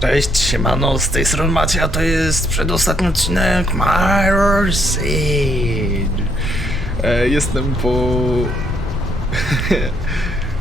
Cześć, siemano, z tej strony Macia, to jest przedostatni odcinek Mirror. E, jestem po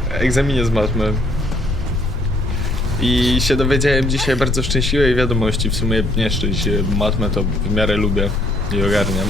egzaminie z matmy. I się dowiedziałem dzisiaj bardzo szczęśliwej wiadomości. W sumie nie szczęśliwej, bo matmę to w miarę lubię i ogarniam.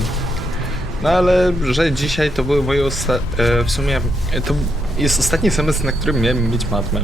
No ale, że dzisiaj to były moje osta- e, w sumie to jest ostatni semestr, na którym miałem mieć matmę.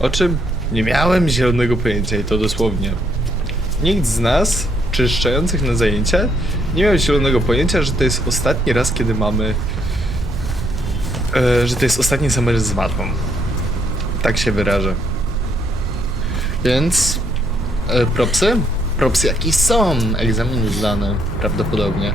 O czym nie miałem zielonego pojęcia i to dosłownie. Nikt z nas, czyszczających na zajęcia, nie miał zielonego pojęcia, że to jest ostatni raz, kiedy mamy. E, że to jest ostatni semestr z matmą. Tak się wyrażę. Więc. E, propsy? Propsy jakieś są. Egzamin zdany, prawdopodobnie.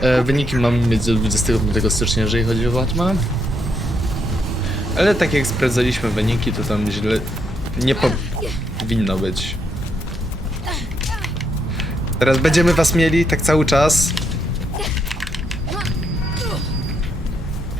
E, wyniki mamy mieć do 25 stycznia, jeżeli chodzi o matmę. Ale tak jak sprawdzaliśmy wyniki, to tam źle nie powinno być. Teraz będziemy was mieli tak cały czas.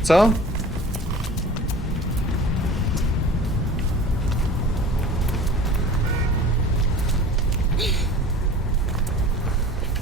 Co?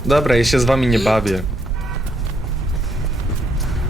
Dobra, ja się z wami nie bawię.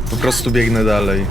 Po prostu biegnę dalej.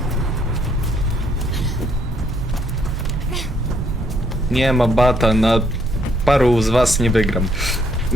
Nie ma bata, na paru z was nie wygram.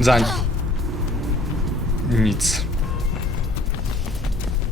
Za nic.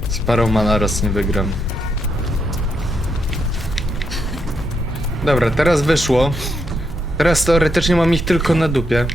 Z paroma naraz nie wygram. Dobra, teraz wyszło. Teraz teoretycznie mam ich tylko na dupie.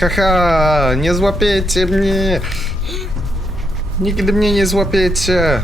Haha, nie złapiecie mnie. Nigdy mnie nie złapiecie.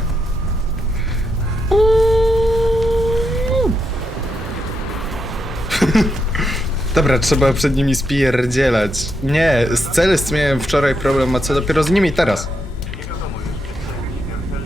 Dobra, trzeba przed nimi spierdzielać. Nie, z Celest miałem wczoraj problem, a co dopiero z nimi teraz?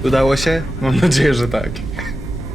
Udało się? Mam nadzieję, że tak.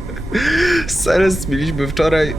Z Celest mieliśmy wczoraj,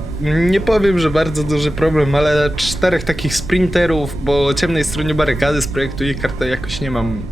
nie powiem, że bardzo duży problem, ale czterech takich sprinterów po ciemnej stronie barykady z projektu ich kartę jakoś nie mam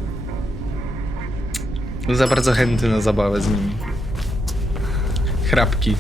za bardzo chętny na zabawę z nimi. Chrapki.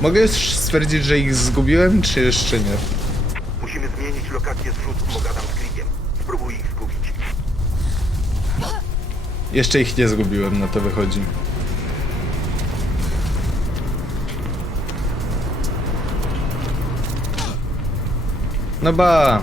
Mogę już stwierdzić, że ich zgubiłem, czy jeszcze nie? Musimy zmienić lokację zrzutów. Pogadam z Krigiem. Spróbuj ich zgubić. Jeszcze ich nie zgubiłem, na to wychodzi. No ba!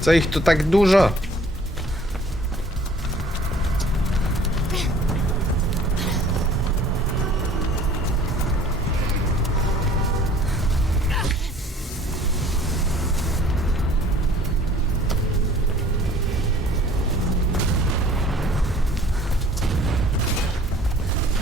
Co ich tu tak dużo?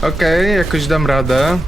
Okej, jakoś dam radę.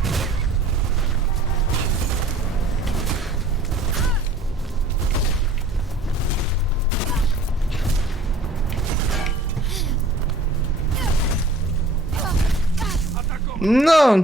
No,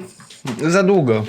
za długo.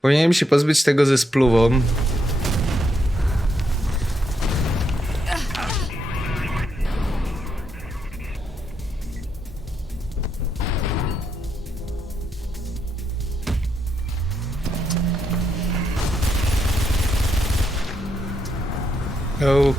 Powinienem się pozbyć tego ze spluwą.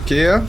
Okej.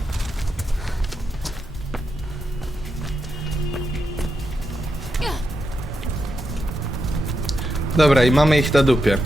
Dobra, i mamy ich na dupie.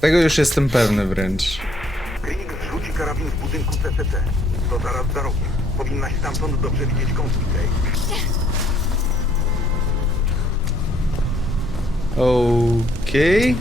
Tego już jestem pewny wręcz. Krig zrzuci karabin w budynku CCC. To zaraz za rogiem. Powinnaś stamtąd dobrze widzieć tej. Okej.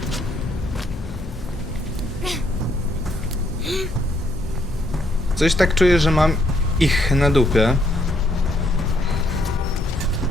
Coś tak czuję, że mam ich na dupie.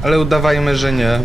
Ale udawajmy, że nie.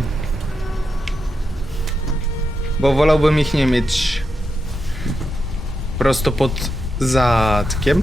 Bo wolałbym ich nie mieć prosto pod zatkiem.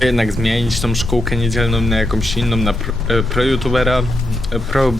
Jednak zmienić tą szkółkę niedzielną na jakąś inną, na pro, e, pro-youtubera, e, pro,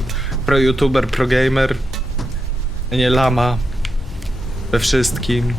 pro-youtuber, pro-gamer, nie lama we wszystkim.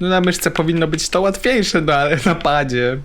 No na myszce powinno być to łatwiejsze, no ale na padzie.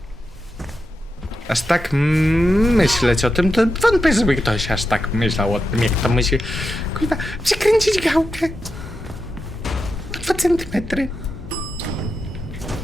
Aż tak myśleć o tym, to wątpię, żeby ktoś aż tak myślał o tym, jak to myśli. Kurwa, przekręcić gałkę. O 2 centymetry.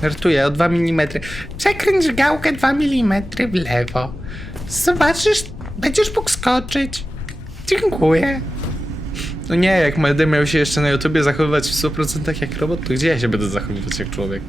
Żartuję, o 2 mm. Przekręć gałkę 2 mm w lewo. Zobaczysz, będziesz mógł skoczyć. Dziękuję. No nie, jak będę miał się jeszcze na YouTubie zachowywać w 100% jak robot, to gdzie ja się będę zachowywać jak człowiek?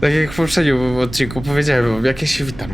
Tak jak w poprzednim odcinku powiedziałem, jak ja się witam.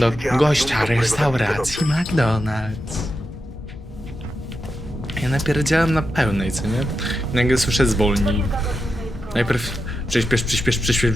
Do gościa restauracji. McDonald's. Ja napierdziałem na pełnej, co nie? Nagle słyszę zwolnij. Najpierw przyspiesz, przyspiesz, przyspiesz,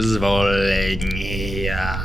zwolnia.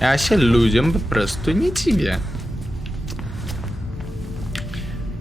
Ja się ludziom po prostu nie dziwię.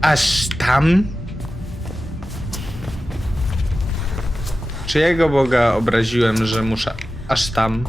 Aż tam? Czyjego Boga obraziłem, że muszę aż tam?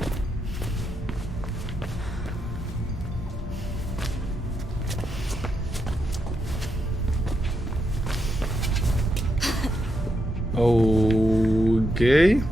Okej.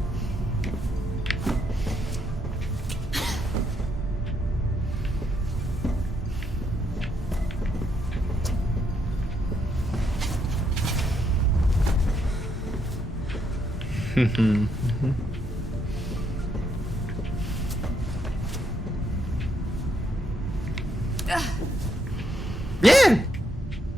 Nie!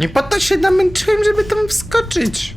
Nie po to się namęczyłem, żeby tam wskoczyć.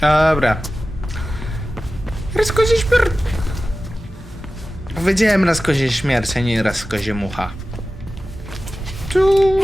Dobra. Raz kozie śmierć. Powiedziałem raz kozie śmierć, a nie raz kozie mucha. Tu.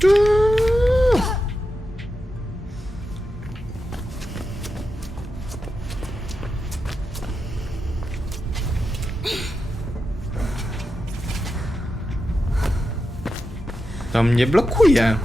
Tu. To mnie blokuje.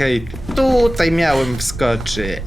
Okej, tutaj miałem wskoczyć.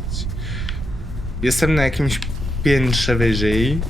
Jestem na jakimś piętrze wyżej.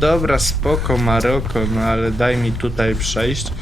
Dobra, spoko Maroko, no ale daj mi tutaj przejść.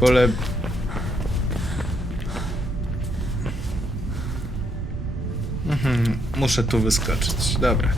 Wolę muszę tu wyskoczyć. Dobra.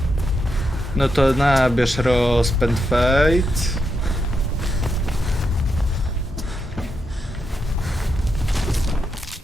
No to nabierz rozpęd fate.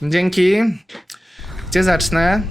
Dzięki. Gdzie zacznę?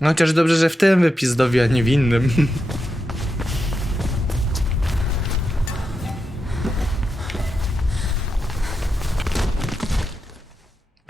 No chociaż dobrze, że w tym wypizdowi, a nie w innym.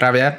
Prawie.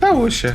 Dało się.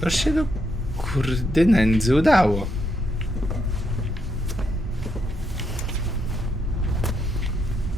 To się do kurde nędzy udało.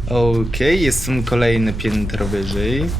Okej, jestem kolejne piętro wyżej.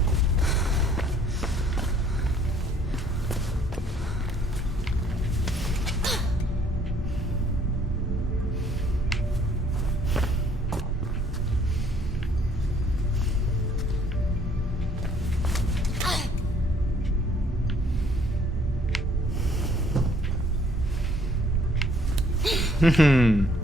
Hmm.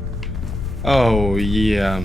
Oh yeah.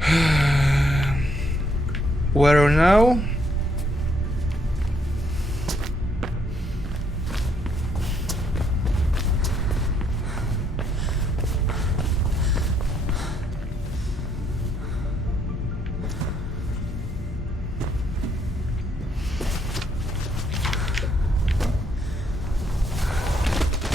Where now?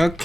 Ok.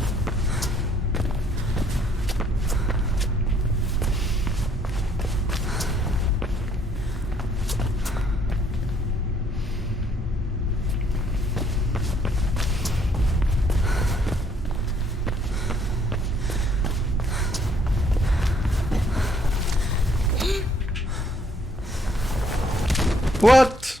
What?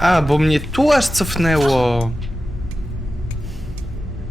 A, bo mnie tu aż cofnęło.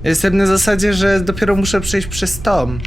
Jestem na zasadzie, że dopiero muszę przejść przez tom.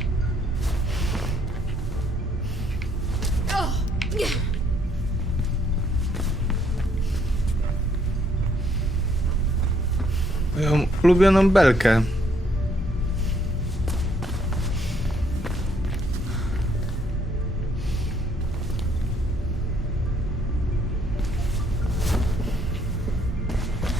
Moją ulubioną belkę.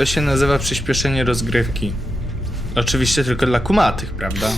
To się nazywa przyspieszenie rozgrywki. Oczywiście tylko dla kumatych, prawda?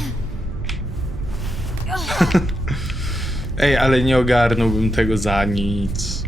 Ej, ale nie ogarnąłbym tego za nic.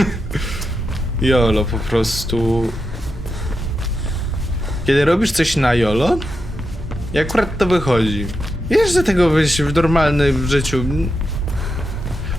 Jolo, po prostu. Kiedy robisz coś na Jolo, i akurat to wychodzi. Wiesz, że tego byś w normalnym życiu.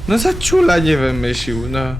No za ciula nie wymyślił, no.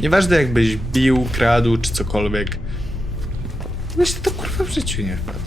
Nieważne jakbyś bił, kradł czy cokolwiek. Byś to kurwa w życiu nie wpadł.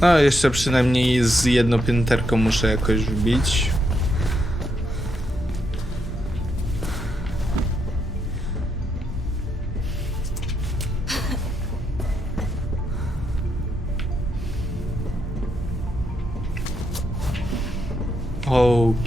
No, jeszcze przynajmniej z jedną pięterką muszę jakoś wbić.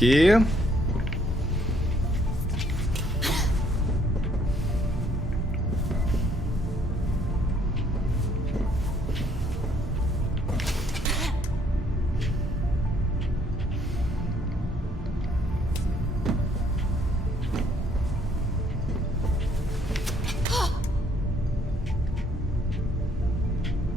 aqui.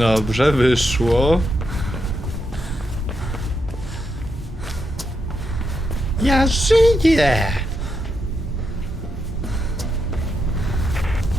Dobrze, wyszło. Ja żyję!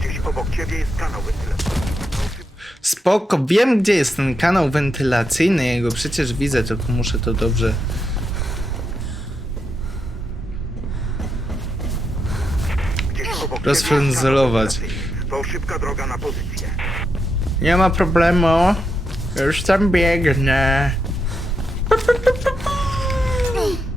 Gdzieś obok ciebie jest kanał wentylacyjny. Spoko, wiem gdzie jest ten kanał wentylacyjny, jego przecież widzę, tylko muszę to dobrze... Gdzieś obok ciebie jest Rozfrędzelować. kanał wentylacyjny. To szybka droga na pozycję. Nie ma problemu. Już tam biegnę.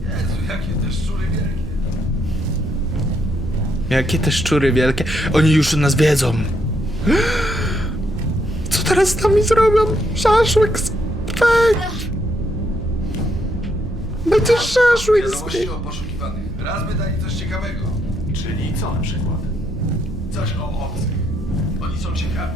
Jezu, jakie te szczury wielkie. Jakie te szczury wielkie. Oni już nas wiedzą. Co teraz z nami zrobią? Szaszłyk z... Weź. Będzie szaszłyk z... Wiadomości o poszukiwanych. Raz by dali coś ciekawego. Co na przykład? Coś o obcych. Oni są ciekawi.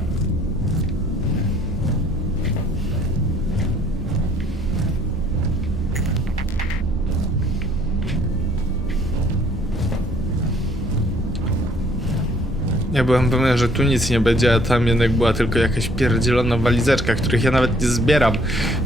Ja byłem pewien, że tu nic nie będzie, a tam jednak była tylko jakaś pierdzielona walizeczka, których ja nawet nie zbieram.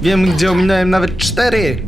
Wiem, gdzie ominąłem nawet cztery.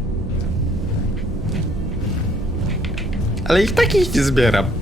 Ale ich takich nie zbieram.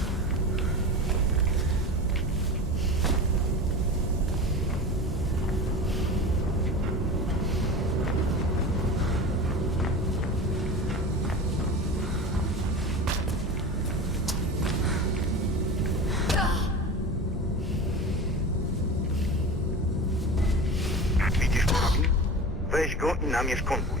Namierz konwój.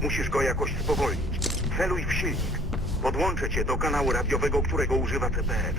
Musisz go jakoś spowolnić. Celuj w silnik. Podłączę cię do kanału radiowego, którego używa CPF.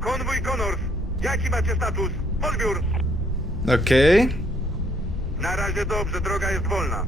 Konwój Connors! Jaki macie status? Odbiór! Okej. Na razie dobrze, droga jest wolna.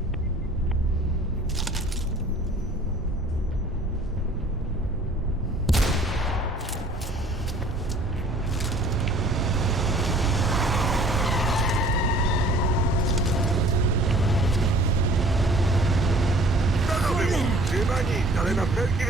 Co to było? Chyba nic, ale na wszelki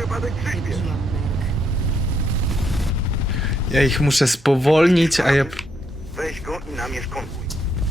Ja ich muszę spowolnić, a ja... Weź go i namierz konwój.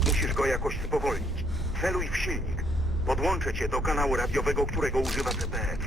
Musisz go jakoś spowolnić. Celuj w silnik. Podłączę cię do kanału radiowego, którego używa CPF.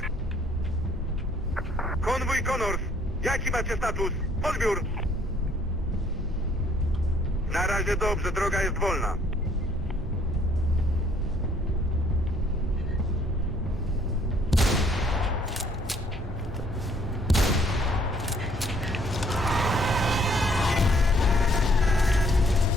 Konwój Connors! Jaki macie status? Odbiór! Na razie dobrze, droga jest wolna.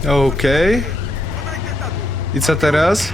Okej. Status. I co teraz?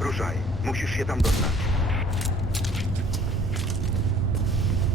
Ruszaj, musisz się tam dostać.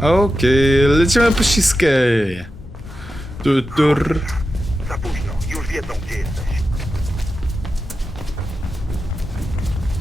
Okej, lecimy po ściskę. Tu, tur. Za późno, już wiedzą gdzie jesteś.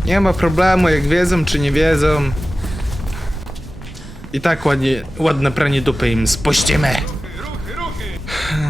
Nie ma problemu, jak wiedzą czy nie wiedzą. I tak ładnie, ładne pranie dupy im spuścimy.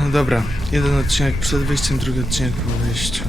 No Dobra, jeden odcinek przed wyjściem, drugi odcinek po wyjściu.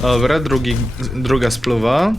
Dobra, drugi, druga spluwa.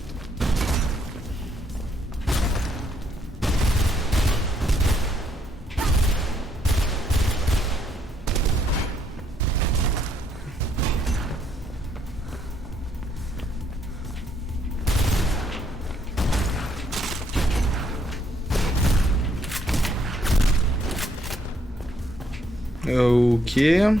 Okej.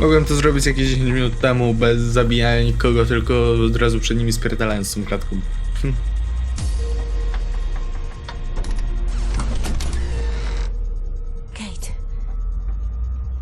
Mogłem to zrobić jakieś 10 minut temu, bez zabijania nikogo, tylko od razu przed nimi spierdalając z tą klatką. Hm. Kate.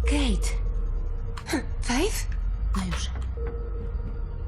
Kate. Hm, Faith? No już.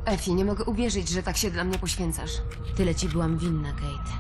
Efi, nie mogę uwierzyć, że tak się dla mnie poświęcasz. Tyle ci byłam winna, Kate.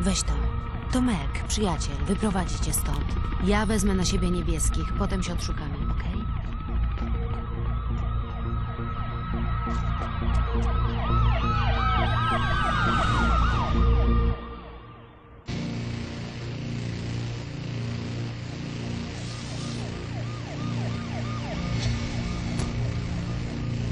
Weź to. To Meg, przyjaciel, wyprowadzi cię stąd. Ja wezmę na siebie niebieskich, potem się odszukamy,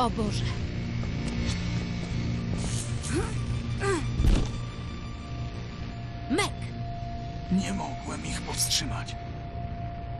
O Boże. Meg! Nie mogłem ich powstrzymać.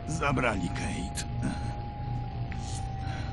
Zabrali Kate.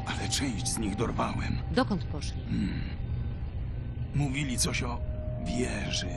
Ale część z nich dorwałem. Dokąd poszli? Mówili coś o wieży.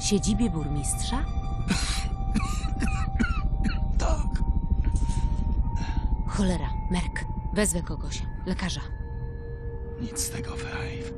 Siedzibie burmistrza? Tak. Cholera, Merk. Wezwę kogoś. Lekarza. Nic z tego, Faith.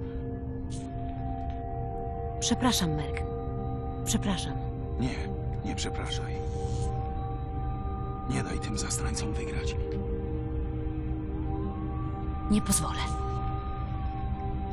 Przepraszam, Merk. Przepraszam. Nie, nie przepraszaj. Nie daj tym zastrańcom wygrać. Nie pozwolę.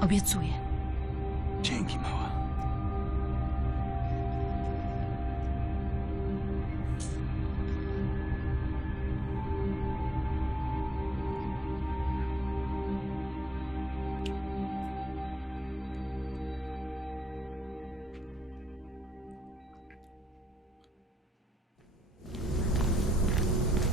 Obiecuję. Dzięki, mała.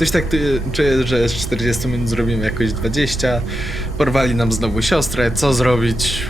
Coś tak ty, czuję, że z 40 minut zrobimy jakoś 20. Porwali nam znowu siostrę, co zrobić?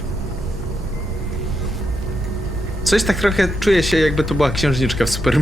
Coś tak trochę czuję się, jakby to była księżniczka w Super.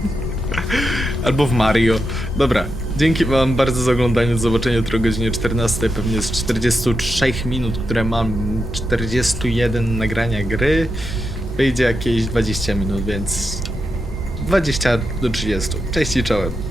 Albo w Mario. Dobra, dzięki wam bardzo za oglądanie, do zobaczenia o godzinie 14, pewnie z 43 minut, które mam, 41 nagrania gry, wyjdzie jakieś 20 minut, więc 20 do 30. Cześć i czołem.